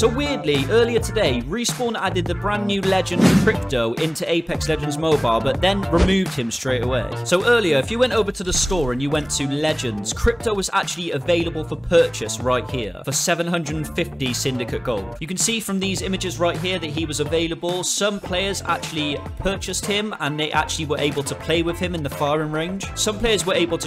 So weirdly, earlier today, Respawn added the brand new legend Crypto into Apex Legends Mobile, but then removed him straight away. So earlier, if you went over to the store and you went to Legends, Crypto was actually available for purchase right here for 750 Syndicate Gold. You can see from these images right here that he was available. Some players actually purchased him and they actually were able to play with him in the firing range. Some players were able to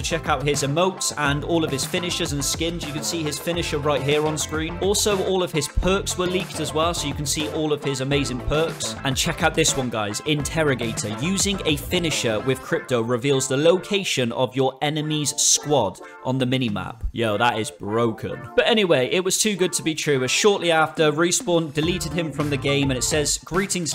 check out his emotes and all of his finishers and skins. You can see his finisher right here on screen. Also, all of his perks were leaked as well, so you can see all of his amazing perks. And check out this one, guys. Interrogator. Using a finisher with crypto reveals the location of your enemy's squad on the minimap. Yo, that is broken. But anyway, it was too good to be true, as shortly after, Respawn deleted him from the game, and it says, Greetings,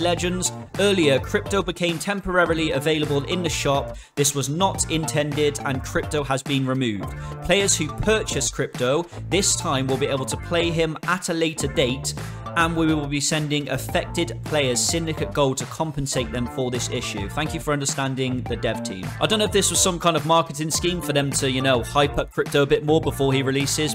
Legends. Earlier, crypto became temporarily available in the shop. This was not intended, and crypto has been removed. Players who purchase crypto this time will be able to play him at a later date great and we will be sending affected players Syndicate Gold to compensate them for this issue. Thank you for understanding the dev team. I don't know if this was some kind of marketing scheme for them to, you know, hype up crypto a bit more before he releases,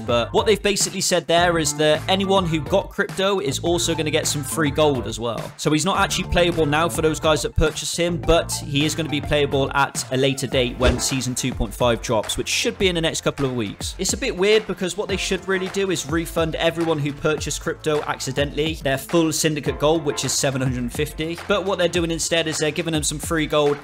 but what they've basically said there is that anyone who got crypto is also going to get some free gold as well. So he's not actually playable now for those guys that purchased him, but he is going to be playable at a later date when Season 2.5 drops, which should be in the next couple of weeks. It's a bit weird because what they should really do is refund everyone who purchased crypto accidentally their full syndicate gold, which is 750. But what they're doing instead is they're giving them some free gold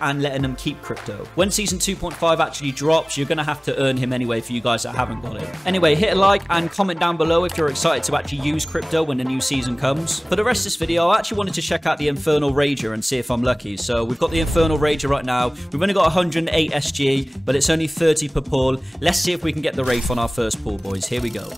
and letting them keep crypto. When season 2.5 actually drops, you're going to have to earn him anyway for you guys that haven't got it. Anyway, hit a like and comment down below if you're excited to actually use crypto when the new season comes. For the rest of this video, I actually wanted to check out the Infernal Rager and see if I'm lucky. So we've got the Infernal Rager right now. We've only got 108 SG, but it's only 30 per pull. Let's see if we can get the Wraith on our first pull, boys. Here we go.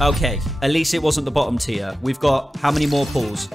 Okay, at least it wasn't the bottom tier. We've got how many more pulls?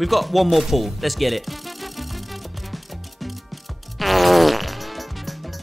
We've got one more pull. Let's get it.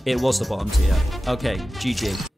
It was the bottom tier. Okay, GG.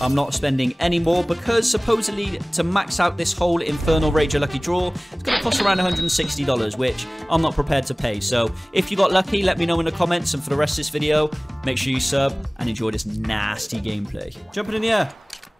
I'm not spending any more because supposedly to max out this whole Infernal Rager Lucky Draw, it's going to cost around $160, which I'm not prepared to pay. So if you got lucky, let me know in the comments. And for the rest of this video, make sure you sub and enjoy this nasty gameplay. Jumping in the air.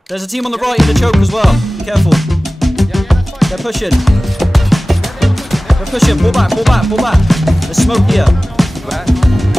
There's a team on the right in the choke as well. Be careful. They're pushing. They're pushing. Pull back, pull back, pull back. There's smoke here.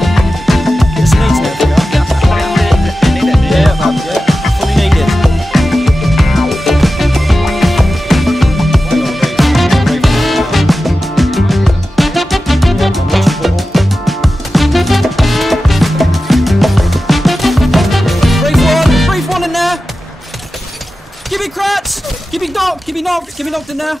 Knocked! Give me knocked! Give me knocked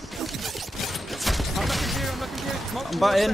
in there! I'm looking for you, I'm looking for you. Smoke, I'm back in.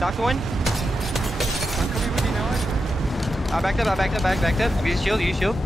Knocked one. I'm coming with you now. I backed up, I backed up, back, backed up. Use shield, use shield.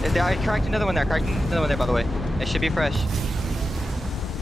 There- I cracked another one there, cracked another one there, by the way. It should be fresh.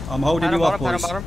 I'm holding Pat you up, bottom, pat him boys. bottom.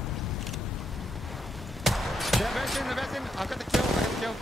Yeah, vest in, the vest in. I've got the kill, I got the kill.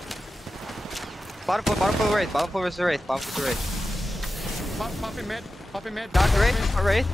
Bottom floor, bottom floor wraith, bottom floor was the wraith, bottom floor was the wraith. Pop, pop in mid, pop in mid. Knocked the wraith, not wraith.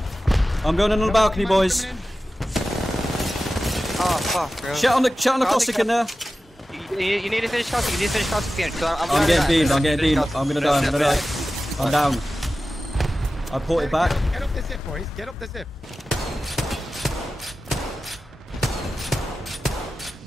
I'm going in on the balcony, boys. Oh, fuck, bro. Shout on the shout on the Caustic caustic in there. You, you, you need to finish caustic, you need to finish caustic again. So I'm, I'm getting back. beamed. I'm getting Finish beamed. I'm gonna die. I'm gonna die. I'm down. I ported back. Get up, get up the zip, boys. Get up the zip.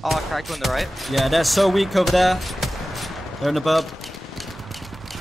Ah, oh, I cracked one on the right. Yeah, they're so weak over there. They're in the bub.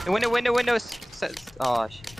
The window, window, window. s- s- Oh, shit.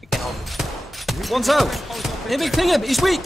I can't hold it. One's out. Hit me, ping him. He's weak.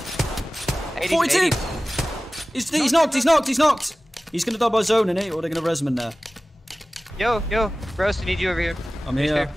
80, 42. 80. He's, he's knocked. He's knocked. He's knocked. He's gonna die by zone, innit? Or they're gonna res him in there. Yo, yo, Rose, I need you over here. I'm He's here.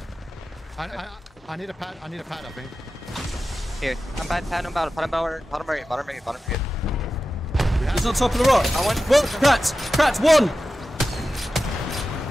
I, I, I need a pad, I need a pad, I think. Here, I'm bad, pad on bottom, bottom, bottom, bottom right, bottom right, bottom right. He's on top of the rock. I want. One. Kratz. Kratz. One.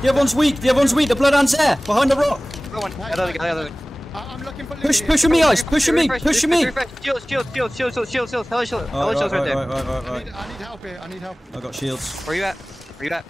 The other one's weak. The other one's weak. The blood bloodhound's there. Behind the rock. Go one. The other, the other one. I, I'm looking for Push, Lily. push with me, Ice. Push with me. Refresh, Push with me. refresh, refresh. Shield, shield, shield, shield, shield, shield, shield. Hello, shield. Hello, shield's right there. alright, alright, I need, help here, I need help. I got shields. Where you at? Where you at?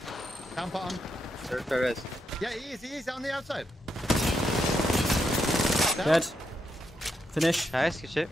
Down bottom. There, there it is. Yeah, he is, he is on the outside. Down. Dead. Finish. Nice, good shit.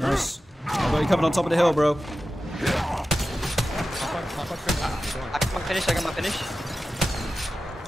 Nice. I got you coming on top of the hill, bro. My bug- my bug finished. Go on. I got my finish. I got my finish.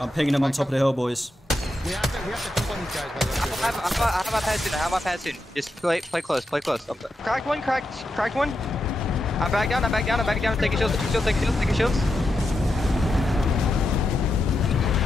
I'm pinging him on top of the hill, boys. We have to, we have to jump on these guys, by the I way. have, I have, I have my pad soon. I have my pad soon. Just play, play close, play close. I'm- Cracked one, cracked, cracked one. I'm back down. I'm back down. I'm back down. Take a shield. Take a shield. Take a shield. Take a shield.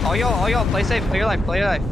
All y'all, all y'all, play safe. Play your life. Play your life.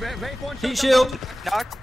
Ra- Rafe one shot Heat shield. Knock.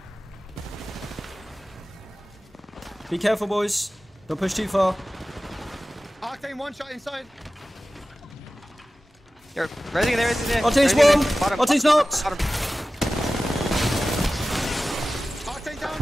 Be careful, boys. Don't push too far. Octane one shot inside. You're resing there, resing there. Octane's Resing one. Bottom, Octane's bottom, knocked. Bottom, Octane down.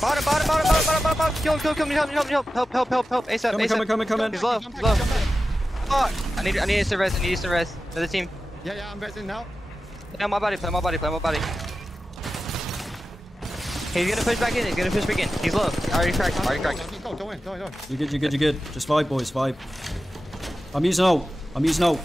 bottom, bottom, bottom, bottom, bottom, bottom, bottom. Kill him, kill him, kill him, help, help, help, help, help, help, help. ASAP, Coming, ASAP. coming, coming, coming. He's low, he's low. Fuck. I need, I need to rest, I need to rest. Another team. Yeah, yeah, I'm resing now. Play on my body, play on my body, play on my body. He's gonna push back in, he's gonna push back in. He's low. Already cracked, already cracked. Let's go, don't win, don't win. You're good, you're good, you're good. Just vibe, boys, vibe. I'm using ult. I'm using ult.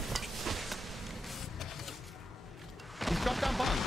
He's dropped down bottom.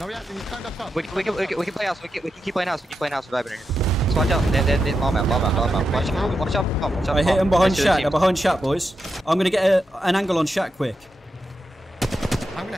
No, he hasn't, he's climbed up top. We can, we can, we can, we can play house, we can, we can keep playing house, we can keep playing house, surviving here. Just watch out, they, they, they, bomb out, bomb out, bomb out. Watch out, watch out, bomb, watch out. I hit him behind That's Shaq. team. They're behind Shaq, boys. I'm gonna get a, an angle on Shaq quick.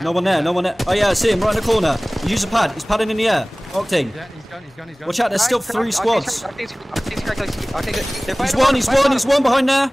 No one there, no one there. Oh yeah, I see him right in the corner. Use a pad. He's padding in the air. Octane. Yeah, he's gone, he's gone, he's gone. Watch out, there's still three squads. They're He's one, he's one, he's one behind there.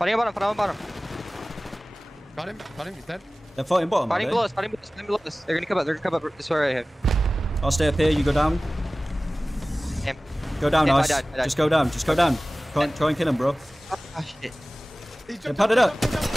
Fighting on bottom, fighting on bottom. Got him, got him, he's dead. They're fighting bottom. Fighting are below they? us, fighting below us, fighting below us. They're gonna come up, they're gonna come up this way right here. I'll stay up here. You go down. Damn. Go down, Damn, I Ice. died, I died. Just go down. Just go down. Try, and- try and kill him, bro. Oh, shit. He's Yeah, jumped up, up. jumped up, jumped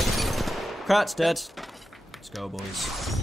up. Krat's dead. Let's go, boys.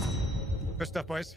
Good stuff, boys.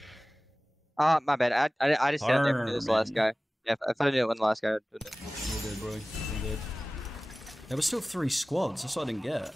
Ah, my bad. I, I, I just stand there for this last guy. Yeah, if, if I didn't win the last guy, I'd do it. All good, bro. All good. There were still three squads. That's what I didn't get.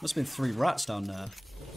Must have been three rats down there.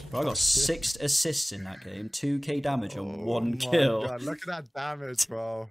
Bro, I got six assists in that game, 2k damage and oh one Oh my kill. God, look at that damage, bro.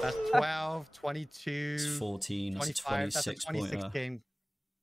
That's 12, 22, It's 14, that's a 25. That's a 26 26 game.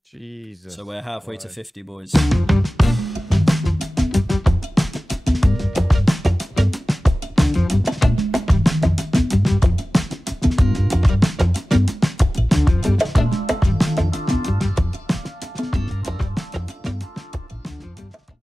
Jesus. So we're halfway to 50, boys.